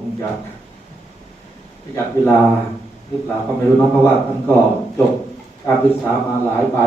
คงจะประหยัดเวลาหรือเปล่าก็ไม่รู้นะเพราะว่าท่านก็จบการศึกษามาหลายใบ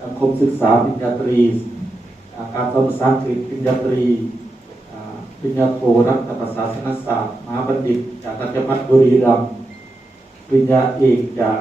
สังคมศึกษาปริญญาตรีการสอนภาษาอังกฤษปริญญาตรีปริญญาโทรัฐประศาสนศาสตร์มหาบัณฑิต จากราชภัฏบุรีรัมย์ปริญญาเอกจาก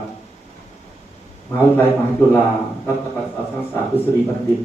มหาวิทยาลัยมหาจุฬารัฐประศาสนศาสตร์ดุษฎีบัณฑิต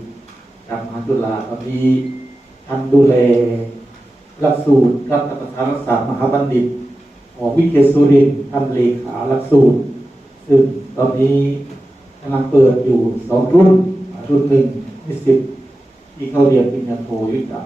จากมหาจุฬาตอนนี้ท่านดูแล หลักสูตรรัฐประศาสนศาสตร์มหาบัณฑิตของวิเกสุรินทร์ท่านเลขาหลักสูตร ซึ่งตอนนี้กำลังเปิดอยู่สองรุ่น รุ่นหนึ่งนิสิตที่เขาเรียนปริญญาโทยู่กับ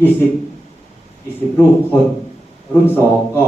ยี่สิบยี่สิบรูปคน รุ่นสองก็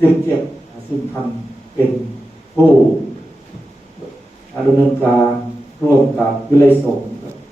สิบเจ็ดซึ่งท่านเป็นผู้ดำเนินการร่วมกับวิเลยสง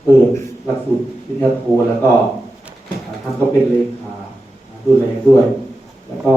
เปิดหลักสูตรปริญญาโทแล้วก็ ท่านก็เป็นเลขาดูแลด้วย แล้วก็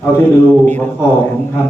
เอาที่ดูหัวข้อของท่าน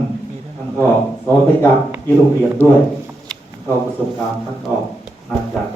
ท่านก็สอนประจำที่โรงเรียนด้วย ก็ประสบการณ์ท่านก็มาจาก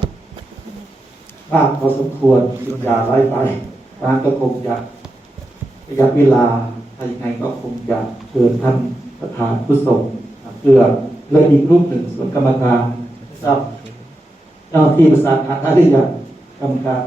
มากพอสมควรปริญญาไล่ไปท่านก็คงจะประหยัดเวลาถ้ายังไงก็คงจะเชิญท่านประธานผู้ส่งเพื่อและอีกรูปหนึ่งส่วนกรรมการทราบเจ้าที่ประสานงานท่านที่จะกรรมการ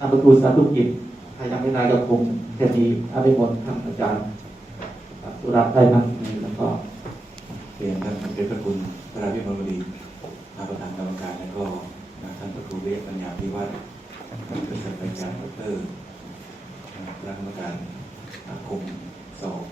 อาประตูสาธุกิจถ้ายังไม่ได้ก็คงแค่นี้อาภิมนท่านอาจารย์สุรัตน์ได้นั่งนี้แล้วก็เรียนท่านเป็นพระคุณพระราชินีบดีอาประธานกรรมการแล้วก็ท่านพระครูเวชปัญญาพิวัตรท่านเป็นศาสตราจารย์ดรคณะกรรมการคุมสอบ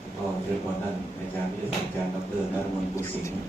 แล้วก็เชิญพรท่านอาจารย์วิทยาศาสตราจารย์ดรนรมนปุสิงห์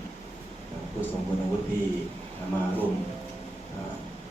ผู้ทรงคุณวุฒิที่มาร่วม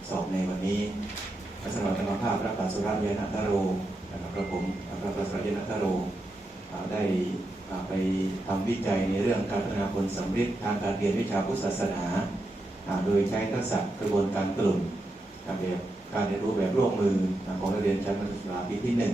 สอบในวันนี้ สำหรับธรรมภาพพระปาสุรัตน์ยนาตโรนะครับกระผมพระปาสุรัตน์ยนาตโรได้ไปทำวิจัยในเรื่องการพัฒนาผลสำเร็จทางการเรียนวิชาพุทธศาสนา โดยใช้ทักษะกระบวนการกลุ่มแบบการเรียนรู้แบบร่วมมือของนักเรียนชั้นมัธยมศึกษาปีที่หนึ่ง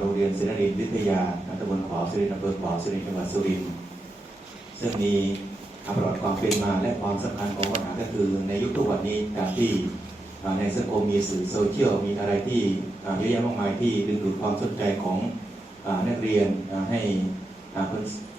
โรงเรียนศิรินวิทยาอ่าตำบลขวาวศิรินทร์อำเภอขวาวศิรินทร์จังหวัดสุรินทร์ซึ่งมีอ่าประวัติความเป็นมาและความสำคัญของปัญหาก็คือในยุคทุกวันนี้การที่ ในสังคมมีสื่อโซเชียลมีอะไรที่เยอะแยะมากมายที่ดึงดูดความสนใจของอนักเรียนให้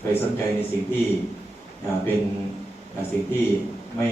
ไปสนใจในสิ่งที่เป็นสิ่งที่ไม่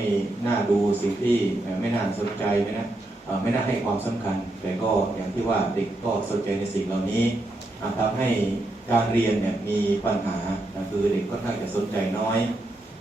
น่าดูสิ่งที่ไม่น่าสนใจไม่น่าไม่น่าให้ความสำคัญ แต่ก็อย่างที่ว่าเด็กก็สนใจในสิ่งเหล่านี้อ่าทำให้การเรียนเนี่ยมีปัญหาคือเด็กก็น่าจะสนใจน้อย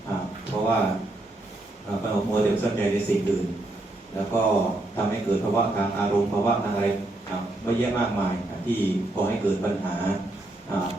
อเพราะว่าอ่าไปมัวแต่สนใจในสิ่งอื่น แล้วก็ทำให้เกิดภาวะทางอารมณ์ภาวะทางอะไรอ่เยอะแยะมากมายที่ก่อให้เกิดปัญหา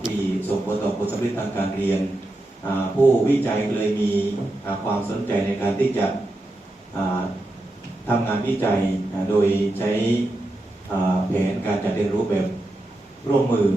ที่ส่งผลต่อผลสำเร็จทางการเรียน ผู้วิจัยเลยมีความสนใจในการที่จะอ่าทำงานวิจัยโดยใช้แผนการจัดเรียนรู้แบบร่วมมือ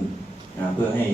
เพื่อให้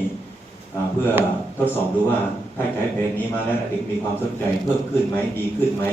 เพื่อทดสอบดูว่าถ้าใช้แผนนี้มาแล้วเด็กมีความสนใจเพิ่มขึ้นไหมดีขึ้นไหม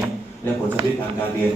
และผลสำเร็จทางการเรียน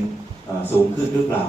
สูงขึ้นหรือเปล่า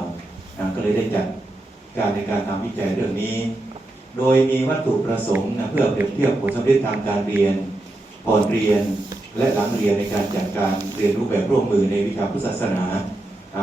ก็เลยได้จัดการในการทำวิจัยเรื่องนี้ โดยมีวัตถุประสงค์นะเพื่อเปรียบเทียบผลสำเร็จทางการเรียนก่อนเรียนและหลังเรียนในการจัดการเรียนรู้แบบร่วมมือในวิชาพุทธศาสนา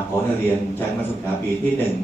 ของนักเรียนชั้นมัธยมศึกษาปีที่หนึ่ง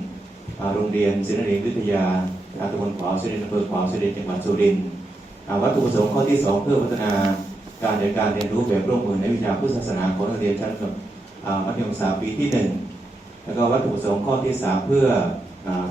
โรงเรียนศิลปวิทยาตำบลขวาวศิรินทร์อำเภอขวาวศิรินทร์จังหวัดสุรินทร์วัตถุประสงค์ข้อที่สองเพื่อพัฒนาการจัดการเรียนรู้แบบร่วมมือในวิชาพุทธศาสนาของนักเรียนชั้นมัธยมศึกษาปีที่หนึ่ง แล้วก็วัตถุประสงค์ข้อที่ 3 เพื่อ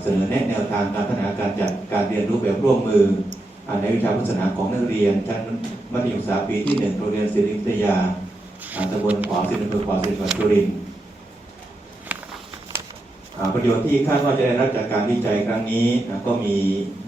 เสนอแนะแนวทางการพัฒนาการจัดการเรียนรู้แบบร่วมมือในวิชาพุทธศาสนาของนักเรียนชั้นมัธยมศึกษาปีที่1โรงเรียนศิริวิทยาตำบลขวาวศิริอำเภอขวาวศิริจังหวัดสุรินประโยชน์ที่คาดว่าจะได้รับจากการวิจัยครั้งนี้ก็มี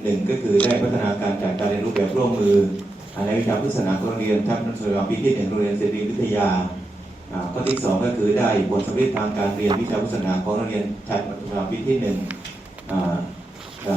หนึ่งก็คือได้พัฒนาการจัดการเรียนรู้แบบร่วมมือในวิชาพุทธศาสนาของโรงเรียนชั้นมัธยมศึกษาปีที่1โรงเรียนศิริวิทยา ข้อที่สองก็คือได้ผลสำเร็จทางการเรียนวิชาพุทธศาสนาของนักเรียนชั้นมัธยมปีที่หนึ่ง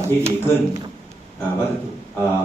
ที่ดีขึ้นวัตถุ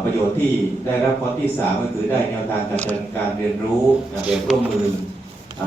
ประโยชน์ที่ได้รับข้อที่สามก็คือได้แนวทางการจัดการเรียนรู้แบบร่วมมือ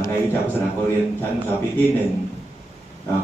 ในวิชาพุทธศาสนาของโรงเรียนชั้นมัธยมปีที่หนึ่ง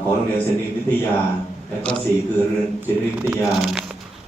ของโรงเรียนเสรีวิทยา และก็สี่คือเรียนเสรีวิทยา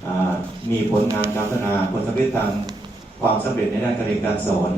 อ่ามีผลงานการพัฒนาผลสำเร็จทางความสำเร็จในด้านการเรียนการสอน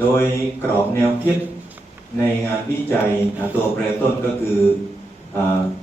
โดยกรอบแนวคิดในงานวิจัยตัวแปรต้นก็คืออ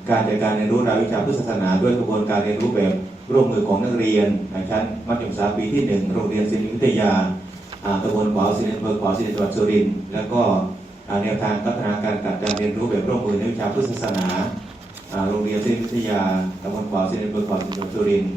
การจัดการเรียนรู้รายวิชาพุทธศาสนา ด้วยกระบวนการเรียนรู้แบบร่วมมือของนักเรียนในชั้นมัธยมศึกษาปีที่ 1 โรงเรียนศิลปวิทยาตำบลขวาวศิลป์อำเภอขวาวศิลป์จังหวัดสุรินทร์แล้วก็แนวทางพัฒนาการจัดการเรียนรู้แบบร่วมมือในวิชาพุทธศาสนาโรงเรียนศิลปวิทยาตำบลขวาวศิลป์อำเภอขวาวศิลป์จังหวัดสุรินทร์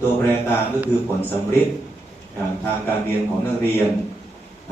ตัวแปรต่างก็คือผลสำเร็จอ่าทางการเรียนของนักเรียน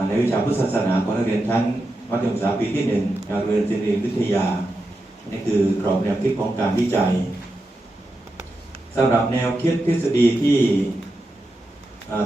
ในวิชาพุทธศาสนาของนักเรียนชั้นมัธยมศึกษาปีที่หนึ่งจากโรเรียนศิริวิทยา นี่คือกรอบแนวคิดของการวิจัยสำหรับแนวคิดทฤษฎีที่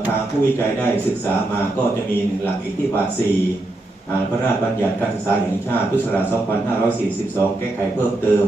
ทางผู้วิจัยได้ศึกษามาก็จะมีหนึ่งหลักอิทธิบาทสี่อ่าพระราชบัญญัติการศึกษาแห่งชาติพุทธศักราช2542 แก้ไขเพิ่มเติม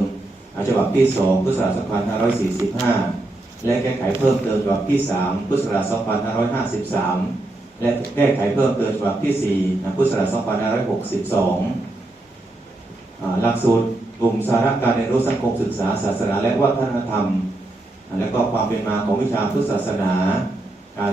ฉบับที่ 2 พุทธศักราช2545 และแก้ไขเพิ่มเติมฉบับที่ 3 พุทธศักราช2553 และแก้ไขเพิ่มเติมฉบับที่ 4 นะพุทธศักราช2562 หลักสูตรกลุ่มสาระการเรียนรู้สังคมศึกษาศาสนา และวัฒนธรรม และก็ความเป็นมาของวิชาพุทธศาสนา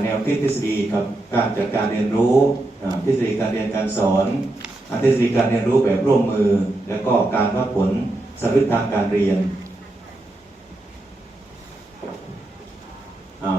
แนวคิดทฤษฎีกับการจัดการเรียนรู้ทฤษฎีการเรียนการสอนอทฤษฎีการเรียนรู้แบบร่วมมือ และก็การวัดผลสรุปทางการเรียน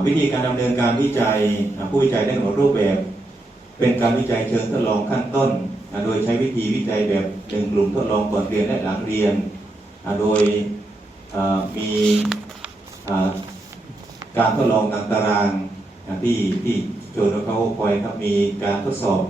วิธีการดำเนินการวิจัยผู้วิจัยได้กำหนดรูปแบบ เป็นการวิจัยเชิงทดลองขั้นต้น โดยใช้วิธีวิจัยแบบหนึ่งกลุ่มทดลองก่อนเรียนและหลังเรียน โดยมีการทดลองตามตารางที่ที่โจทย์เขาคอยครับมีการทดสอบ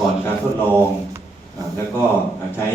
ก่อนการทดลอง แล้วก็ใช้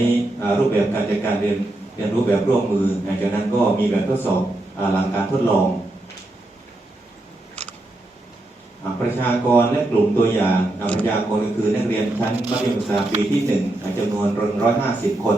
รูปแบบการจัดการเรียนเรียนรู้แบบร่วมมือจากนั้นก็มีแบบทดสอบหลังการทดลอง อ่า ประชากรและกลุ่มตัวอย่างประชากรก็คือนักเรียนชั้นมัธยมศึกษาปีที่หนึ่งจำนวนร้อยห้าสิบคน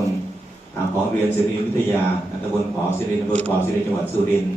ของเรียนศิริวิทยาอ่าตำบลขอศิริตำบลขอศิริจังหวัดสุรินทร์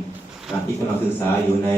ที่กำลังศึกษาอยู่ใน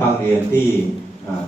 ภาคเรียนที่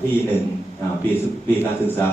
ที่หนึ่งอ่าปีสุปีการศึกษา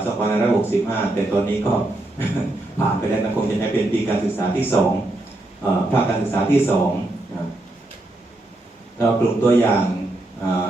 2565 แต่ตอนนี้ก็ผ่านไปแล้วนะคงจะใช้เป็นปีการศึกษาที่สองภาคการศึกษาที่สองอ่าเรากลุ่มตัวอย่างา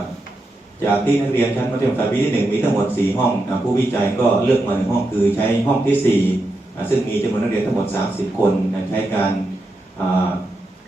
จากที่นักเรียนชั้นมัธยมศึกษาปีที่หนึ่งมีทั้งหมด 4 ห้องผู้วิจัยก็เลือกมาหนึ่งห้องคือใช้ห้องที่4อ่ซึ่งมีจำนวนนักเรียนทั้งหมด 30 คนอ่าใช้การ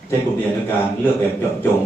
ใช้กลุ่มเรียนในการเลือกแบบเจาะจง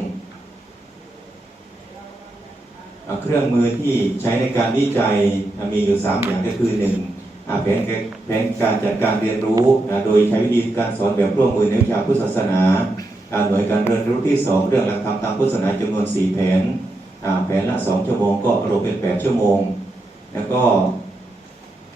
เครื่องมือที่ใช้ในการวิจัยมีอยู่ 3 อย่างก็คือ1อ่าแผนแผนการจัดการเรียนรู้โดยใช้วิธีการสอนแบบร่วมมือในวิชาพุทธศาสนาหน่วยการเรียนรู้ที่ 2 เรื่องหลักธรรมตามพุทธศาสนาจำนวน 4 แผนอ่า แผนละ2ชั่วโมงก็รวมเป็น8ชั่วโมง แล้วก็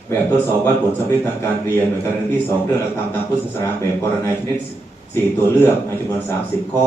แบบทดสอบวัดผลสำเร็จทางการเรียนโดยการเรียนที่ 2 เรื่องหลักธรรมทางพุทธศาสนาแบบกรณีชนิด 4 ตัวเลือกในจำนวน 30 ข้อ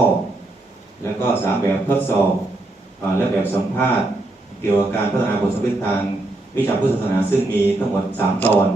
แล้วก็ 3 แบบทดสอบอและแบบสัมภาษณ์เกี่ยวกับการพัฒนาผลสำเร็จทางวิชาพุทธศาสนาซึ่งมีทั้งหมด 3 ตอน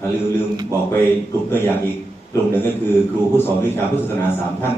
อลืมลืมบอกไปกลุ่มตัวอย่างอีกกลุ่มหนึ่งก็คือครูผู้สอนวิชาพุทธศาสนาสามท่าน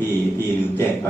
ที่ที่ลืมแจ้งไป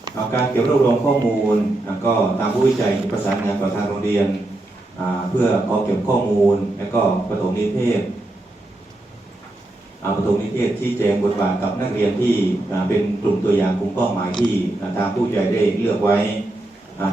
เอา การเก็บรวบรวมข้อมูลอะก็ตามผู้วิจัยประสานงานกับทางโรงเรียน เพื่อขอาเก็บข้อมูล แล้วก็ประถมนิเทศอ่าประถมนิเทศที่แจงบทบาทกับนักเรียนที่เป็นกลุ่มตัวอย่างกลุ่มเป้าหมายที่อ่าทางผู้วิจัยได้เลือกไว้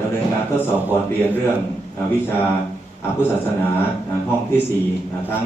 ดำเนินการทดสอบก่อนเรียนเรื่องวิชาอาพุทธศาสนาห้องที่สี่ทั้ง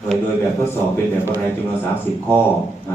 โดยโดยแบบทดสอบเป็นแบบกรณีจำนวน 30 ข้อ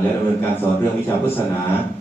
และดำเนินการสอนเรื่องวิชาพุทธศาสนาอ่า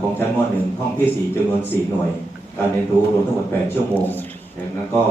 ของชั้นม .1 ห้องที่ 4จำนวน 4 หน่วย การเรียนรู้รวมทั้งหมด 8 ชั่วโมงจากนั้นก็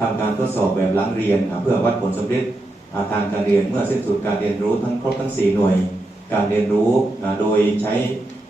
ทำการทดสอบแบบหลังเรียน เพื่อวัดผลสำเร็จอ่าทางการเรียนเมื่อสิ้นสุดการเรียนรู้ทั้งครบทั้ง 4 หน่วย การเรียนรู้โดยใช้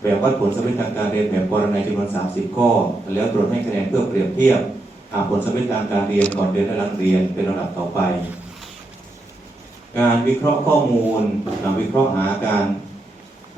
แบบวัดผลสำเร็จทางการเรียนแบบกรณีจำนวน 30 ข้อ แล้วตรวจให้คะแนนเพื่อเปรียบเทียบผลสำเร็จทางการเรียนก่อนเรียนและหลังเรียนเป็นลำดับต่อไป การวิเคราะห์ข้อมูลวิเคราะห์หาการ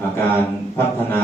อาการพัฒนา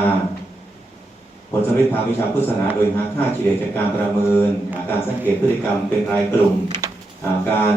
ผลสำเร็จทางวิชาพุทธศาสนาโดยหาค่าเฉลี่ยจากการประเมินหาการสังเกตพฤติกรรมเป็นรายกลุ่มอ่าการ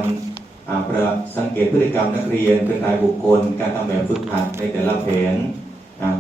ประสังเกตพฤติกรรมนักเรียนเป็นรายบุคคล การทำแบบฝึกหัดในแต่ละแผน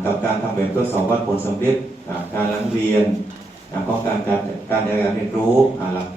กับการทำแบบทดสอบวัดผลสำเร็จอ่าการลังเรียนของการการการการเรียนรู้หลัก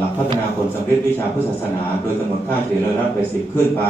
หลักพัฒนาผลสำเร็จวิชาพุทธศาสนา โดยกำหนดค่าเฉลี่ยร้อยละ80ขึ้นไป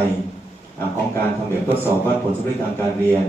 ของการทำแบบทดสอบวัดผลสำเร็จทางการเรียน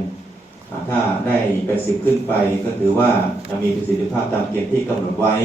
ถ้าได้ 80 ขึ้นไปก็ถือว่าจะมีประสิทธิภาพตามเกณฑ์ที่กำหนดไว้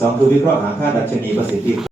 สองคือวิเคราะห์หาค่าดัชนีประสิทธิ